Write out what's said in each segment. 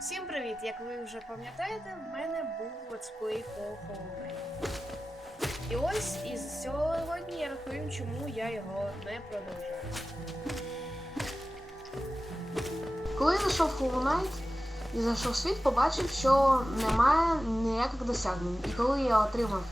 Всім привіт! Як ви вже пам'ятаєте, в мене був летсплей по Hollow І ось із сьогодні я розповім, чому я його не продовжую. Коли я зайшов Hollow Knight і зайшов світ, побачив, що немає ніяких досягнень. І коли я отримав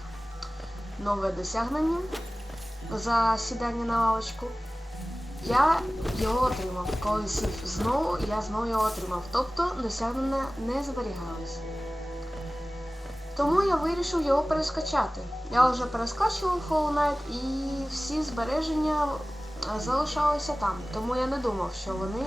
нове досягнення за сідання на лавочку, я його отримав. Коли сів знову, я знову його отримав. Тобто досягнення не зберігалися. Тому я вирішив його перескачати. Я вже перескачував Hollow Knight і всі збереження е, залишалися там. Тому я не думав, що вони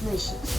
знищиться.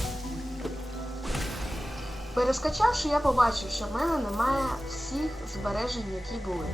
Перескачавши, я побачив, що в мене немає всіх збережень, які були.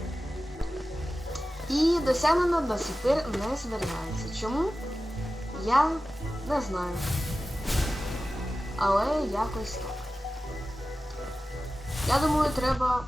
І досягнено до сих пір не зберігається. Чому? Я не знаю. Але якось так. Я думаю, треба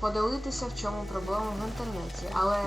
подивитися, в чому проблема в інтернеті. Але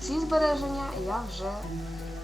ці збереження я вже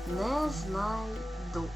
не знайду.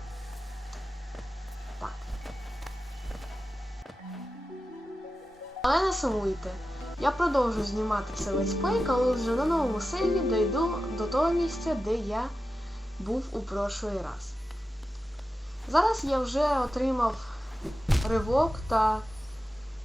Так. Але не сумуйте. Я продовжу знімати цей летсплей, коли вже на новому сейві дойду до того місця, де я був у прошлий раз. Зараз я вже отримав ривок та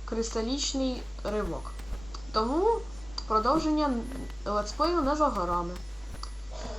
кристалічний ривок. Тому продовження летсплею не за горами.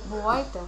Бувайте!